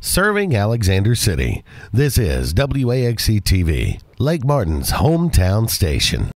serving Alexander City. This is WAXC TV, Lake Martin's hometown station.